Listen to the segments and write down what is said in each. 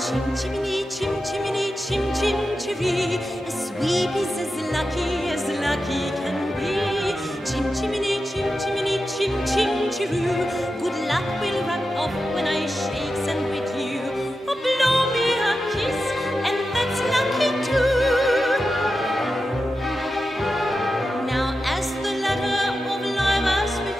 Chim chimney, chim chimney, chim chim chiree. A sweep is as lucky as lucky can be. Chim chimney, chim chimney, chim chim chiroo. Good luck will rub off when I shakes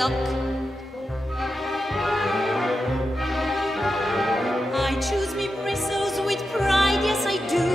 happier. I choose me bristles with pride, yes I do.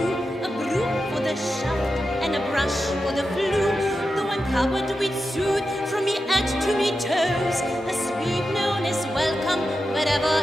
A broom for the shaft and a brush for the flume. Though I'm covered with soot from me head to me toes, a sweep known as welcome wherever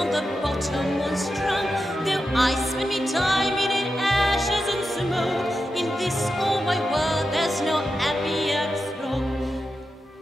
on the bottom was strung. Though I spend me time in ashes and smoke, in this whole wide world there's no happier stroke.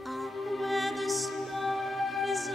Up where the is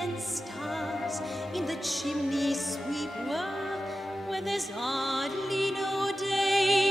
and stars in the chimney sweep world, where there's hardly no day,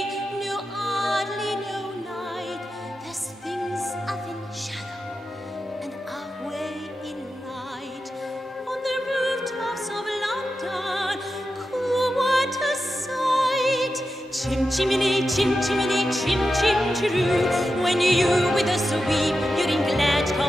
sight. Chim chimney, chim chimney, chim chim chiroo. When you with a sweep, you're in glad company.